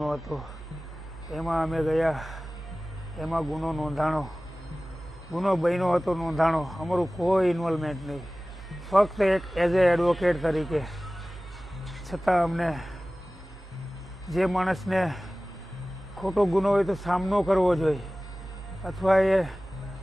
હતો. એમાં અમે ગયા. એમાં ગુનો નોંધાણો. ગુનો બન્યો હતો નોંધાણો. અમારું કોઈ ઇન્વોલ્વમેન્ટ નહીં. ફક્ત એક એઝ એ એડવોકેટ તરીકે. છતાં અમને જે માણસને ખોટો ગુનો હોય તો સામનો કરવો જોઈએ. અથવા એ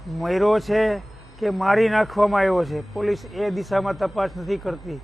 મર્યો છે કે મારી નાખવામાં આવ્યો છે. પોલીસ એ દિશામાં તપાસ નથી કરતી.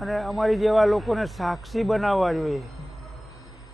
અને અમારી જેવા લોકોને સાક્ષી બનાવવા જોઈએ.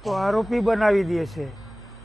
તો આરોપી બનાવી દે છે.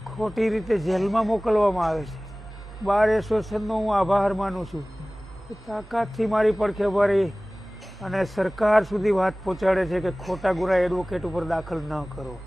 ખોટી રીતે જેલમાં મોકલવામાં આવે છે. બાર એસોસિએશનનો હું આભાર માનું છું. તાકાતથી મારી પડખે ભરી અને સરકાર સુધી વાત પહોંચાડે છે કે ખોટા ગુના એડવોકેટ ઉપર દાખલ ન કરો.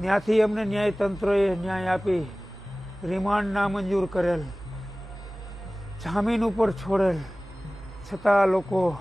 ત્યાંથી અમને ન્યાયતંત્રએ ન્યાય આપી રિમાન્ડ નામંજૂર કરેલ. જામીન ઉપર છોડેલ. છતાં લોકો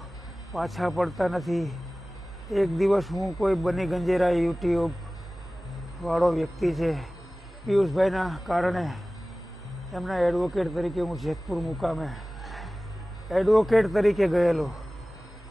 પાછા પડતા નથી. એક દિવસ હું કોઈ બની ગંજેરા યુટ્યુબ વાળો વ્યક્તિ છે, પિયુષભાઈના કારણે એમના એડવોકેટ તરીકે હું જેતપુર મુકામે એડવોકેટ તરીકે ગયેલો,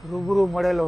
રૂબરૂ મળેલો.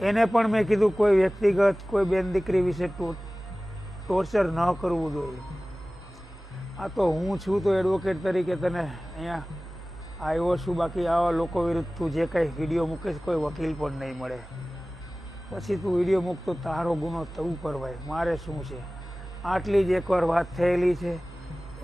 એને પણ મેં કીધું કોઈ વ્યક્તિગત, કોઈ બેન દીકરી વિશે ટોર્ચર ન કરવું જોઈએ. આ તો હું છું તો એડવોકેટ તરીકે તને અહીંયા આવ્યો છું, બાકી આવા લોકો વિરુદ્ધ તું જે કંઈ વીડિયો મૂકીશ કોઈ વકીલ પણ નહીં મળે. પછી તું વીડિયો મૂકતો તારો ગુનો તું પરવાય મારે શું છે? આટલી જ એકવાર વાત થયેલી છે,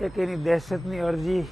એક એની દહેશતની અરજી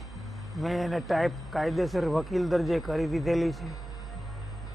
મેં એને ટાઈપ કાયદેસર વકીલ દરજે કરી દીધેલી છે.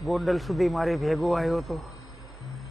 ગોંડલ સુધી મારી ભેગો આવ્યો હતો.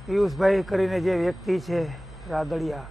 પિયુષભાઈ કરીને જે વ્યક્તિ છે, રાદડિયા,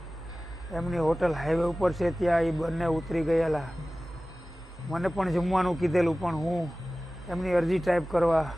એમની હોટલ હાઈવે ઉપર છે, ત્યાં એ બંને ઉતરી ગયેલા. મને પણ જમવાનું કીધેલું, પણ હું એમની અરજી ટાઈપ કરવા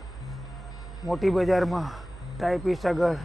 મોટી બજારમાં ટાઈપિસ્ટ આગળ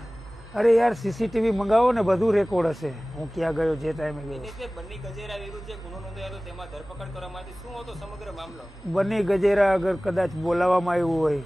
અરે યાર સીસીટીવી મંગાવો ને બધું રેકોર્ડ હશે. હું ક્યાં ગયો જે ટાઈમે ગયો. બન્ની ગજેરા વિરુદ્ધ જે ગુનો નોંધાયો તેમાં ધરપકડ કરવામાં આવી શું હતો સમગ્ર મામલો? બની ગજેરા અગર કદાચ બોલાવવામાં આવ્યું હોય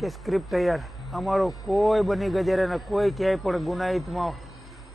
કે સ્ક્રિપ્ટ તૈયાર. અમારો કોઈ બની ગજેરાને કોઈ ક્યાંય પણ ગુનાહિતમાં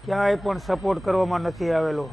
ક્યાંય પણ સપોર્ટ કરવામાં નથી આવેલો.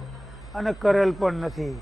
અને કરેલ પણ નથી.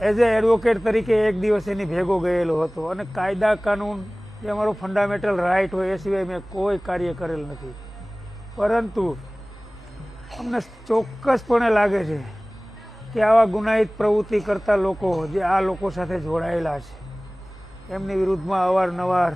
એઝ એ એડવોકેટ તરીકે એક દિવસ એની ભેગો ગયેલો હતો. અને કાયદા કાનૂન જે અમારો ફંડામેન્ટલ રાઇટ હોય એ સિવાય મેં કોઈ કાર્ય કરેલ નથી. પરંતુ અમને ચોક્કસપણે લાગે છે કે આવા ગુનાહિત પ્રવૃત્તિ કરતા લોકો જે આ લોકો સાથે જોડાયેલા છે, એમની વિરુદ્ધમાં અવારનવાર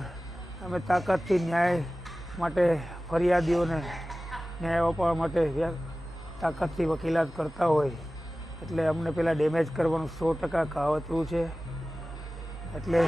અમે તાકાતથી ન્યાય માટે ફરિયાદીઓને ન્યાય અપાવવા માટે તાકાતથી વકીલાત કરતા હોય, એટલે અમને પેલા ડેમેજ કરવાનું સો ટકા કાવતરું છે. એટલે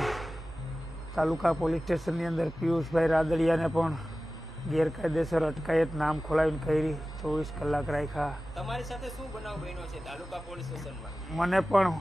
તાલુકા પોલીસ સ્ટેશનની અંદર પિયુષભાઈ રાદડિયાને પણ ગેરકાયદેસર અટકાયત નામ ખોલાવીને કરી ચોવીસ કલાક રાખ્યા. તમારી સાથે શું બનાવ બન્યો છે તાલુકા પોલીસ સ્ટેશનમાં? મને પણ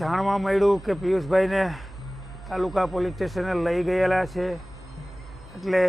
જાણવા મળ્યું કે પિયુષભાઈને તાલુકા પોલીસ સ્ટેશને લઈ ગયેલા છે. એટલે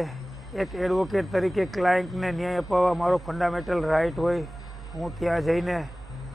એક એડવોકેટ તરીકે ક્લાયન્ટને ન્યાય અપાવવા મારો ફંડામેન્ટલ રાઇટ હોય. હું ત્યાં જઈને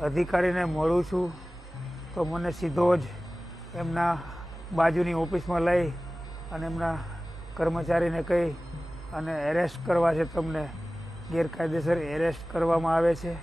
અધિકારીને મળું છું. તો મને સીધો જ એમના બાજુની ઓફિસમાં લઈ અને એમના કર્મચારીને કહી અને એરેસ્ટ કરવા છે તમને. ગેરકાયદેસર એરેસ્ટ કરવામાં આવે છે.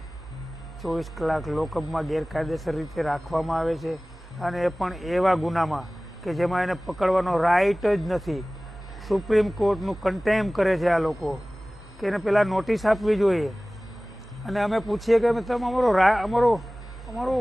ચોવીસ કલાક લોકઅપમાં ગેરકાયદેસર રીતે રાખવામાં આવે છે. અને એ પણ એવા ગુનામાં કે જેમાં એને પકડવાનો રાઇટ જ નથી. સુપ્રીમ કોર્ટનું કન્ટેમ કરે છે આ લોકો કે એને પહેલાં નોટિસ આપવી જોઈએ. અને અમે પૂછીએ કે તમે અમારો રા, અમારો અમારો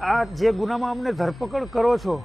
આ જે ગુનામાં અમને ધરપકડ કરો છો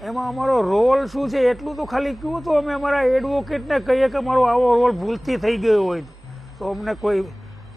એમાં અમારો રોલ શું છે એટલું તો ખાલી કહ્યું તો અમે અમારા એડવોકેટને કહીએ કે મારો આવો રોલ ભૂલથી થઈ ગયો હોય તો. અમને કોઈ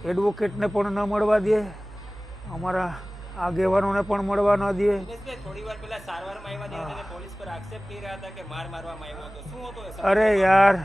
એડવોકેટને પણ ન મળવા દે. અમારા આગેવાનોને પણ મળવા ન દે. અરે યાર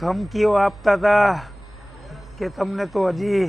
ધમકીઓ આપતા હતા કે તમને તો હજી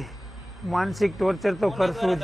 માનસિક ટોર્ચર તો કરશું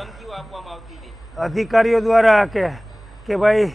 અધિકારીઓ દ્વારા કે કે ભાઈ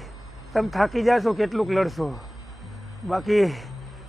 તમે થાકી જાશો કેટલુંક લડશો. બાકી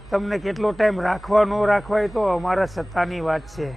તમને કેટલો ટાઈમ રાખવા ન રાખવા એ તો અમારા સત્તાની વાત છે.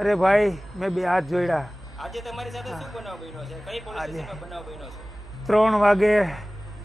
અરે ભાઈ મેં બે હાથ જોડ્યા. આજે તમારી સાથે શું બનાવ બન્યો છે? કઈ પોલીસ સ્ટેશનમાં બનાવ બન્યો છે? ત્રણ વાગે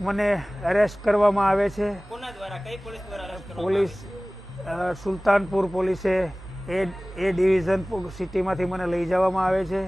મને અરેસ્ટ કરવામાં આવે છે. કોના દ્વારા? કઈ પોલીસ દ્વારા અરેસ્ટ પોલીસ સુલતાનપુર પોલીસે એ એ ડિવિઝન સિટીમાંથી મને લઈ જવામાં આવે છે.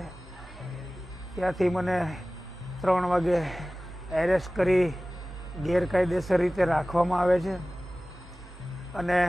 ત્યાંથી મને ત્રણ વાગે એરેસ્ટ કરી ગેરકાયદેસર રીતે રાખવામાં આવે છે. અને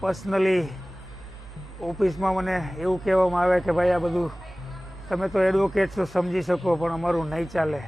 પર્સનલી ઓફિસમાં મને એવું કહેવામાં આવે કે ભાઈ આ બધું તમે તો એડવોકેટ છો, સમજી શકો, પણ અમારું નહીં ચાલે.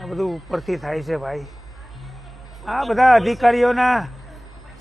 આ બધું ઉપરથી થાય છે ભાઈ. આ બધા અધિકારીઓના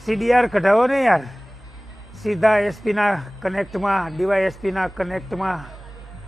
સીડીઆર કઢાવો ને યાર. સીધા એસપીના કનેક્ટમાં ડીવાયએસપીના કનેક્ટમાં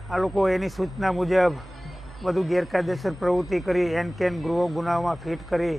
આ લોકો એની સૂચના મુજબ બધું ગેરકાયદેસર પ્રવૃત્તિ કરી એન કેન ગૃહ ગુનામાં ફિટ કરી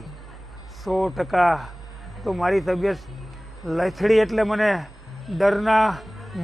સો ટકા. તો મારી તબિયત લથડી એટલે મને ડરના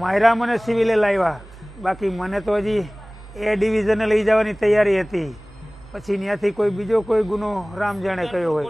માયરા મને સિવિલે લાવ્યા. બાકી મને તો હજી એ ડિવિઝને લઈ જવાની તૈયારી હતી. પછી ત્યાંથી કોઈ બીજો કોઈ ગુનો રામ જાણે કયો હોય.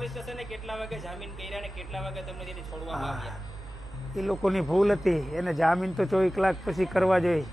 એ લોકોની ભૂલ હતી. એને જામીન તો ચોવીસ કલાક પછી કરવા જોઈએ.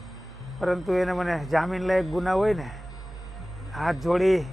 પરંતુ એને મને જામીન લાયક ગુના હોય ને હાથ જોડી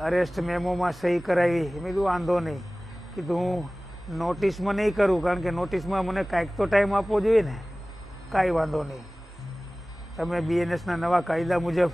અરેસ્ટ મેમોમાં સહી કરાવી. મેં કીધું, વાંધો નહીં. કીધું, હું નોટિસમાં નહીં કરું, કારણ કે નોટિસમાં મને કાંઈક તો ટાઈમ આપવો જોઈએ ને. કાંઈ વાંધો નહીં. તમે બીએનએસના નવા કાયદા મુજબ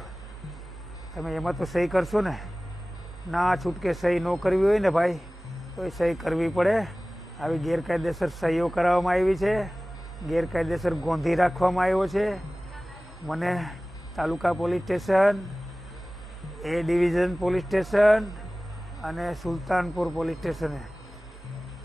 તમે એમાં તો સહી કરશો ને? ના, છૂટકે સહી ન કરવી હોય ને ભાઈ, તો એ સહી કરવી પડે. આવી ગેરકાયદેસર સહીઓ કરાવવામાં આવી છે, ગેરકાયદેસર ગોંધી રાખવામાં આવ્યો છે. મને taluka police station A division police station અને સુલતાનપુર પોલીસ સ્ટેશને.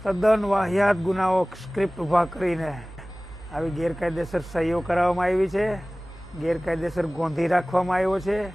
તદ્દન વાહિયાત ગુનાઓ સ્ક્રિપ્ટ ઊભા કરીને આવી ગેરકાયદેસર સહીઓ કરાવવામાં આવી છે, ગેરકાયદેસર ગોંધી રાખવામાં આવ્યો છે.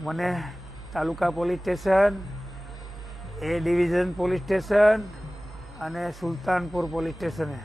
મને taluka police station, A division police station અને સુલતાનપુર પોલીસ સ્ટેશને.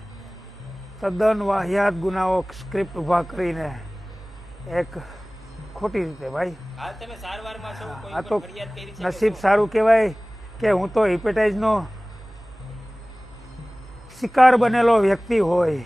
તદ્દન વાહિયાત ગુનાઓ સ્ક્રિપ્ટ ઊભા કરીને એક ખોટી રીતે ભાઈ. આ તો નસીબ સારું કહેવાય કે હું તો હિપેટાઇઝનો શિકાર બનેલો વ્યક્તિ હોય.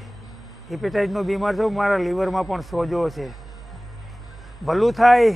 હિપેટાઇઝનો બીમાર છું મારા લીવરમાં પણ સોજો છે. ભલું થાય.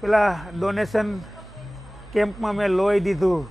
પેલા ડોનેશન કેમ્પમાં મેં લોહી દીધું.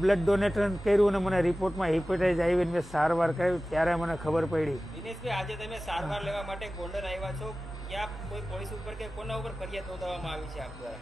બ્લડ ડોનેશન કર્યું અને મને રિપોર્ટમાં હિપેટાઇઝ આવી મેં સારવાર કરી ત્યારે મને ખબર પડી. દિનેશભાઈ આજે તમે સારવાર લેવા માટે ગોંડલ આવ્યા છો.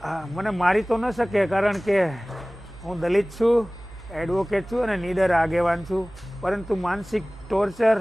હા, મને મારી તો ન શકે, કારણ કે હું દલિત છું એડવોકેટ છું અને નીડર આગેવાન છું. પરંતુ માનસિક ટોર્ચર